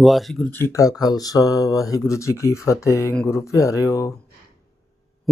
ਵਾਹਿਗੁਰੂ ਜੀ ਕਾ ਖਾਲਸਾ, ਵਾਹਿਗੁਰੂ ਜੀ ਕੀ ਫਤਿਹ। ਗੁਰੂ ਪਿਆਰਿਓ,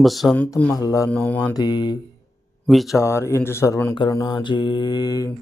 ਬਸੰਤ ਮਹੱਲਾ ਨੌਵਾਂ ਦੀ ਵਿਚਾਰ ਇੰਜ ਸਰਵਣ ਕਰਨਾ ਜੀ।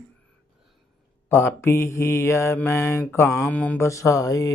ਪਾਪੀ ਹੀ ਐ ਮੈਂ ਕਾਮ ਬਸਾਏ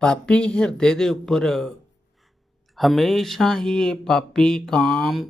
ਪਾਪੀ ਹਿਰਦੇ ਦੇ ਉੱਪਰ ਹਮੇਸ਼ਾ ਹੀ ਇਹ ਪਾਪੀ ਕਾਮ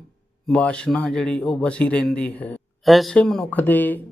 ਵਾਸ਼ਨਾ ਜਿਹੜੀ ਉਹ ਵਸੀ ਰਹਿੰਦੀ ਹੈ। ਐਸੇ ਮਨੁੱਖ ਦੇ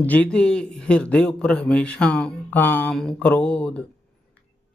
ਜਿਹਦੇ ਹਿਰਦੇ ਉੱਪਰ ਹਮੇਸ਼ਾ ਕਾਮ, ਕ੍ਰੋਧ,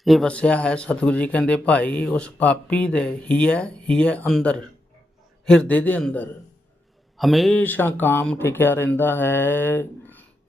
ਇਹ ਵਸਿਆ ਹੈ, ਸਤਿਗੁਰੂ ਜੀ ਕਹਿੰਦੇ, ਭਾਈ, ਉਸ ਪਾਪੀ ਦੇ ਹੀ ਹੈ ਹੀ ਹੈ ਅੰਦਰ, ਹਿਰਦੇ ਦੇ ਅੰਦਰ ਹਮੇਸ਼ਾ ਕਾਮ ਟਿਕਿਆ ਰਹਿੰਦਾ ਹੈ।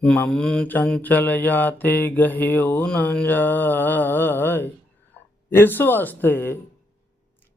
ਮਮ ਚੰਚਲ ਜਾਤੇ ਗਹਿਓ ਨ ਜਾਏ। ਇਸ ਵਾਸਤੇ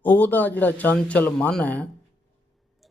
ਉਹਦਾ ਜਿਹੜਾ ਚੰਚਲ ਮਨ ਹੈ,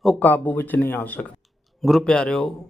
ਉਹ ਕਾਬੂ ਵਿੱਚ ਨਹੀਂ ਆ ਸਕਦਾ। ਗੁਰੂ ਪਿਆਰਿਓ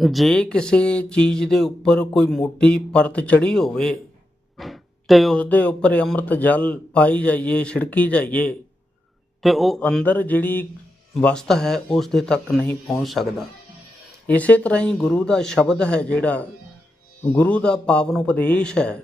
ਜੇ ਕਿਸੇ ਚੀਜ਼ ਦੇ ਉੱਪਰ ਕੋਈ ਮੋਟੀ ਪਰਤ ਚੜੀ ਹੋਵੇ ਤੇ ਉਸ ਦੇ ਉੱਪਰ ਅੰਮ੍ਰਿਤ ਜਲ ਪਾਈ ਜਾਈਏ, ਛਿੜਕੀ ਜਾਈਏ, ਤੇ ਉਹ ਅੰਦਰ ਜਿਹੜੀ ਵਸਤ ਹੈ ਉਸ ਦੇ ਤੱਕ ਨਹੀਂ ਪਹੁੰਚ ਸਕਦਾ। ਇਸੇ ਤਰ੍ਹਾਂ ਹੀ ਗੁਰੂ ਦਾ ਸ਼ਬਦ ਹੈ ਜਿਹੜਾ, ਗੁਰੂ ਦਾ ਪਾਵਨ ਉਪਦੇਸ਼ ਹੈ,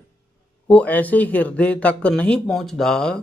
ਉਹ ਐਸੇ ਹਿਰਦੇ ਤੱਕ ਨਹੀਂ ਪਹੁੰਚਦਾ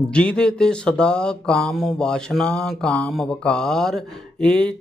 ਜਿਹਦੇ ਤੇ ਸਦਾ ਕਾਮ ਵਾਸ਼ਨਾ, ਕਾਮ ਵਕਾਰ, ਇਹ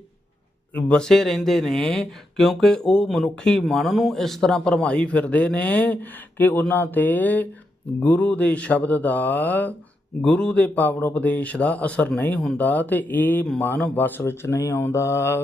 ਵਸੇ ਰਹਿੰਦੇ ਨੇ ਕਿਉਂਕਿ ਉਹ ਮਨੁੱਖੀ ਮਨ ਨੂੰ ਇਸ ਤਰ੍ਹਾਂ ਭਰਮਾਈ ਫਿਰਦੇ ਨੇ ਕਿ ਉਹਨਾਂ ਤੇ ਗੁਰੂ ਦੇ ਸ਼ਬਦ ਦਾ, ਗੁਰੂ ਦੇ ਪਾਵਨ ਉਪਦੇਸ਼ ਦਾ ਅਸਰ ਨਹੀਂ ਹੁੰਦਾ ਤੇ ਇਹ ਮਨ ਵਸ ਵਿੱਚ ਨਹੀਂ ਆਉਂਦਾ।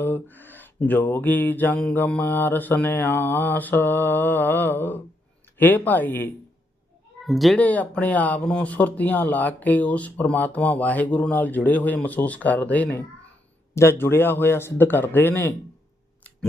ਜੋਗੀ ਜੰਗਮ ਅਰਸਨਿਆਸ ਹੇ ਭਾਈ, ਜਿਹੜੇ ਆਪਣੇ ਆਪ ਨੂੰ ਸੁਰਤੀਆਂ ਲਾ ਕੇ ਉਸ ਪ੍ਰਮਾਤਮਾ ਵਾਹਿਗੁਰੂ ਨਾਲ ਜੁੜੇ ਹੋਏ ਮਹਿਸੂਸ ਕਰਦੇ ਨੇ ਜਾਂ ਜੁੜਿਆ ਹੋਇਆ ਸਿੱਧ ਕਰਦੇ ਨੇ।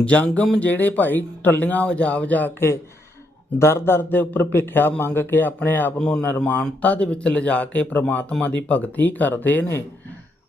ਜੰਗਮ ਜਿਹੜੇ ਭਾਈ ਟੱਲੀਆਂ ਵਜਾ ਵਜਾ ਕੇ ਦਰ ਦਰ ਦੇ ਉੱਪਰ ਭਿੱਖਿਆ ਮੰਗ ਕੇ ਆਪਣੇ ਆਪ ਨੂੰ ਨਿਰਮਾਨਤਾ ਦੇ ਵਿੱਚ ਲਿਜਾ ਕੇ ਪ੍ਰਮਾਤਮਾ ਦੀ ਭਗਤੀ ਕਰਦੇ ਨੇ।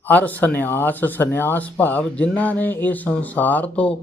ਅਰ ਸੰਨਿਆਸ ਸੰਨਿਆਸ ਭਾਵ ਜਿਨ੍ਹਾਂ ਨੇ ਇਹ ਸੰਸਾਰ ਤੋਂ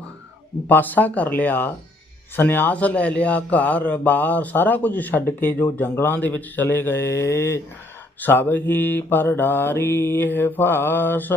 ਪਾਸਾ ਕਰ ਲਿਆ, ਸੰਨਿਆਸ ਲੈ ਲਿਆ, ਘਰ, ਬਾਹਰ ਸਾਰਾ ਕੁਝ ਛੱਡ ਕੇ ਜੋ ਜੰਗਲਾਂ ਦੇ ਵਿੱਚ ਚਲੇ ਗਏ। ਸਭ ਹੀ ਪਰ ਡਾਰੀ ਇਹ ਫਾਸ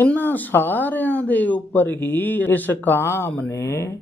ਇਹਨਾਂ ਸਾਰਿਆਂ ਦੇ ਉੱਪਰ ਹੀ ਇਸ ਕਾਮ ਨੇ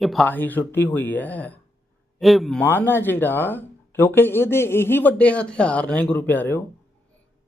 ਇਹ ਫਾਹੀ ਸੁੱਟੀ ਹੋਈ ਹੈ। ਇਹ ਮਨ ਹੈ ਜਿਹੜਾ, ਕਿਉਂਕਿ ਇਹਦੇ ਇਹੀ ਵੱਡੇ ਹਥਿਆਰ ਨੇ ਗੁਰੂ ਪਿਆਰਿਓ।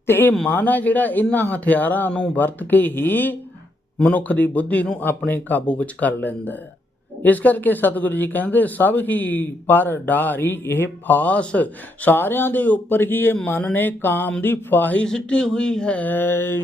ਤੇ ਇਹ ਮਨ ਹੈ ਜਿਹੜਾ ਇਹਨਾਂ ਹਥਿਆਰਾਂ ਨੂੰ ਵਰਤ ਕੇ ਹੀ ਮਨੁੱਖ ਦੀ ਬੁੱਧੀ ਨੂੰ ਆਪਣੇ ਕਾਬੂ ਵਿੱਚ ਕਰ ਲੈਂਦਾ ਹੈ। ਇਸ ਕਰਕੇ ਸਤਿਗੁਰੂ ਜੀ ਕਹਿੰਦੇ, ਸਭ ਹੀ ਪਰ ਡਾਰੀ ਇਹ ਫਾਸ, ਸਾਰਿਆਂ ਦੇ ਉੱਪਰ ਹੀ ਇਹ ਮਨ ਨੇ ਕਾਮ ਦੀ ਫਾਹੀ ਸਿੱਟੀ ਹੋਈ ਹੈ।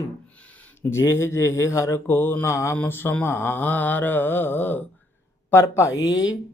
ਜਿਹ ਜਿਹ ਹਰ ਕੋ ਨਾਮ ਸਮਾਰ। ਪਰ ਭਾਈ,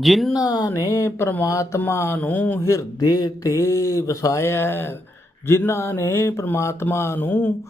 ਜਿਨ੍ਹਾਂ ਨੇ ਪ੍ਰਮਾਤਮਾ ਨੂੰ ਹਿਰਦੇ ਤੇ ਵਸਾਇਆ ਜਿਨ੍ਹਾਂ ਨੇ ਪ੍ਰਮਾਤਮਾ ਨੂੰ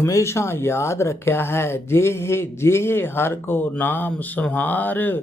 ਹਮੇਸ਼ਾ ਯਾਦ ਰੱਖਿਆ ਹੈ ਜਿਹੇ ਜਿਹੇ ਹਰ ਕੋ ਨਾਮ ਸੰਹਾਰ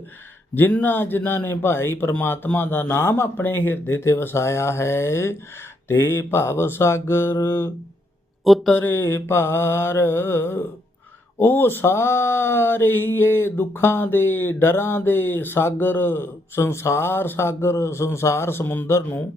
ਜਿਨ੍ਹਾਂ ਜਿਨ੍ਹਾਂ ਨੇ ਭਾਈ ਪ੍ਰਮਾਤਮਾ ਦਾ ਨਾਮ ਆਪਣੇ ਹਿਰਦੇ ਤੇ ਵਸਾਇਆ ਹੈ, ਤੇ ਭਵ ਸਾਗਰ ਉਤਰੇ ਭਾਰ। ਉਹ ਸਾਰੇ ਇਹ ਦੁੱਖਾਂ ਦੇ, ਡਰਾਂ ਦੇ ਸਾਗਰ, ਸੰਸਾਰ ਸਾਗਰ, ਸੰਸਾਰ ਸਮੁੰਦਰ ਨੂੰ,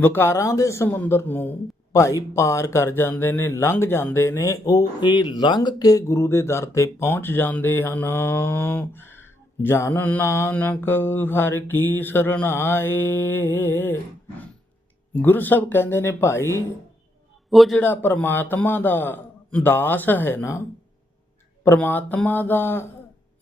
ਵਿਕਾਰਾਂ ਦੇ ਸਮੁੰਦਰ ਨੂੰ ਭਾਈ ਪਾਰ ਕਰ ਜਾਂਦੇ ਨੇ, ਲੰਘ ਜਾਂਦੇ ਨੇ। ਉਹ ਇਹ ਲੰਘ ਕੇ ਗੁਰੂ ਦੇ ਦਰ ਤੇ ਪਹੁੰਚ ਜਾਂਦੇ ਹਨ। ਜਨ ਨਾਨਕ ਹਰ ਕੀ ਸਰਣਾਏ। ਗੁਰੂ ਸਾਹਿਬ ਕਹਿੰਦੇ ਨੇ ਭਾਈ ਉਹ ਜਿਹੜਾ ਪ੍ਰਮਾਤਮਾ ਦਾ ਦਾਸ ਹੈ ਨਾ, ਪ੍ਰਮਾਤਮਾ ਦਾ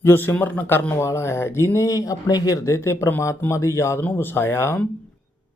ਜੋ ਸਿਮਰਨ ਕਰਨ ਵਾਲਾ ਹੈ ਜਿਨੇ ਆਪਣੇ ਹਿਰਦੇ ਤੇ ਪ੍ਰਮਾਤਮਾ ਦੀ ਯਾਦ ਨੂੰ ਵਸਾਇਆ,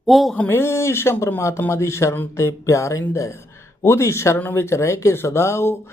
ਉਹ ਹਮੇਸ਼ਾ ਪ੍ਰਮਾਤਮਾ ਦੀ ਸ਼ਰਨ ਤੇ ਪਿਆ ਰਹਿੰਦਾ ਹੈ। ਉਹਦੀ ਸ਼ਰਨ ਵਿੱਚ ਰਹਿ ਕੇ ਸਦਾ ਉਹ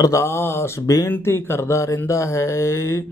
ਅਰਦਾਸ, ਬੇਨਤੀ ਕਰਦਾ ਰਹਿੰਦਾ ਹੈ,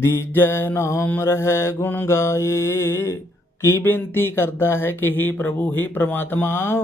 ਦੀਜੈ ਨਾਮ ਰਹਿ ਗੁਣ ਗਾਏ। ਕੀ ਬੇਨਤੀ ਕਰਦਾ ਹੈ ਕਿ ਹੀ ਪ੍ਰਭੂ, ਹੀ ਪ੍ਰਮਾਤਮਾ?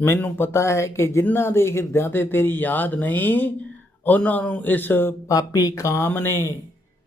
ਮੈਨੂੰ ਪਤਾ ਹੈ ਕਿ ਜਿਨ੍ਹਾਂ ਦੇ ਹਿਰਦਿਆਂ ਤੇ ਤੇਰੀ ਯਾਦ ਨਹੀਂ, ਉਹਨਾਂ ਨੂੰ ਇਸ ਪਾਪੀ ਕਾਮ ਨੇ,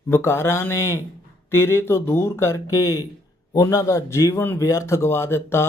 ਵਿਕਾਰਾਂ ਨੇ ਤੇਰੇ ਤੋਂ ਦੂਰ ਕਰਕੇ ਉਹਨਾਂ ਦਾ ਜੀਵਨ ਵਿਅਰਥ ਗਵਾ ਦਿੱਤਾ।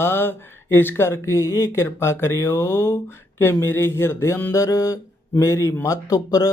ਇਸ ਕਰਕੇ ਇਹ ਕਿਰਪਾ ਕਰਿਓ ਕਿ ਮੇਰੇ ਹਿਰਦੇ ਅੰਦਰ ਮੇਰੀ ਮਤ ਉੱਪਰ,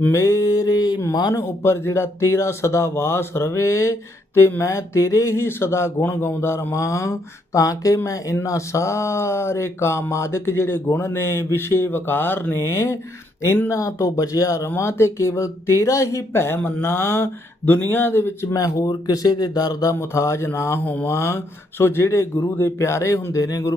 ਮੇਰੇ ਮਨ ਉੱਪਰ ਜਿਹੜਾ ਤੇਰਾ ਸਦਾ ਵਾਸ ਰਵੇ ਤੇ ਮੈਂ ਤੇਰੇ ਹੀ ਸਦਾ ਗੁਣ ਗਾਉਂਦਾ ਰਵਾਂ, ਤਾਂ ਕਿ ਮੈਂ ਇਹਨਾਂ ਸਾਰੇ ਕਾਮਾਦਿਕ ਜਿਹੜੇ ਗੁਣ ਨੇ, ਵਿਸ਼ੇ ਵਕਾਰ ਨੇ, ਇਹਨਾਂ ਤੋਂ ਬਚਿਆ ਰਵਾਂ ਤੇ ਕੇਵਲ ਤੇਰਾ ਹੀ ਭੈ ਮੰਨਾ। ਦੁਨੀਆ ਦੇ ਵਿੱਚ ਮੈਂ ਹੋਰ ਕਿਸੇ ਦੇ ਦਰ ਦਾ ਮੁਤਾਜ ਨਾ ਹੋਵਾਂ। ਸੋ ਜਿਹੜੇ ਗੁਰੂ ਦੇ ਪਿਆਰੇ ਹੁੰਦੇ ਨੇ, ਗੁਰੂ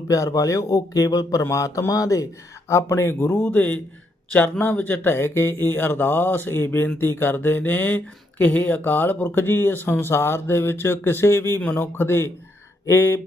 ਪਿਆਰ ਵਾਲਿਓ, ਉਹ ਕੇਵਲ ਪਰਮਾਤਮਾ ਦੇ, ਆਪਣੇ ਗੁਰੂ ਦੇ ਚਰਨਾਂ ਵਿੱਚ ਢਹਿ ਕੇ ਇਹ ਅਰਦਾਸ, ਇਹ ਬੇਨਤੀ ਕਰਦੇ ਨੇ ਕਿ हे ਅਕਾਲ ਪੁਰਖ ਜੀ ਇਹ ਸੰਸਾਰ ਦੇ ਵਿੱਚ ਕਿਸੇ ਵੀ ਮਨੁੱਖ ਦੇ ਇਹ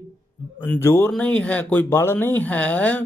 ਜ਼ੋਰ ਨਹੀਂ ਹੈ, ਕੋਈ ਬਲ ਨਹੀਂ ਹੈ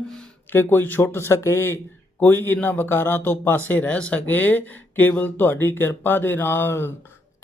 ਕਿ ਕੋਈ ਛੁੱਟ ਸਕੇ, ਕੋਈ ਇਹਨਾਂ ਵਿਕਾਰਾਂ ਤੋਂ ਪਾਸੇ ਰਹਿ ਸਕੇ। ਕੇਵਲ ਤੁਹਾਡੀ ਕਿਰਪਾ ਦੇ ਨਾਲ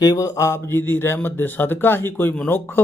ਕੇਵਲ ਆਪ ਜੀ ਦੀ ਰਹਿਮਤ ਦੇ ਸਦਕਾ ਹੀ ਕੋਈ ਮਨੁੱਖ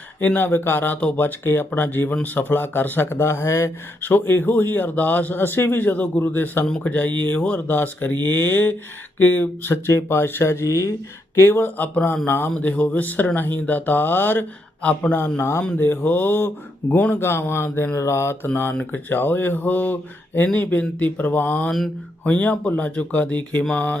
ਇਹਨਾਂ ਵਿਕਾਰਾਂ ਤੋਂ ਬਚ ਕੇ ਆਪਣਾ ਜੀਵਨ ਸਫਲਾ ਕਰ ਸਕਦਾ ਹੈ। ਸੋ ਇਹੋ ਹੀ ਅਰਦਾਸ ਅਸੀਂ ਵੀ ਜਦੋਂ ਗੁਰੂ ਦੇ ਸਨਮੁਖ ਜਾਈਏ, ਇਹੋ ਅਰਦਾਸ ਕਰੀਏ ਕਿ ਸੱਚੇ ਪਾਤਸ਼ਾਹ ਜੀ, ਕੇਵਲ ਆਪਣਾ ਨਾਮ ਦੇਹੋ, ਵਿਸਰ ਨਹੀਂ ਦਾਤਾਰ ਆਪਣਾ ਨਾਮ ਦੇਹੋ, ਗੁਣ ਗਾਵਾਂ ਦਿਨ ਰਾਤ ਨਾਨਕ ਚਾਹੋ। ਹੋ ਇਨੀ ਬੇਨਤੀ ਪ੍ਰਵਾਨ, ਹੋਈਆਂ ਭੁੱਲਾਂ ਚੁੱਕਾ ਦੀ ਖਿਮਾ।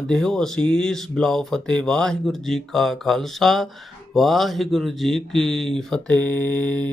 ਦੇਹੋ ਅਸੀਸ ਬਲਾਉ ਫਤਿਹ, ਵਾਹਿਗੁਰੂ ਜੀ ਕਾ ਖਾਲਸਾ, ਵਾਹਿਗੁਰੂ ਜੀ ਕੀ ਫਤਿਹ।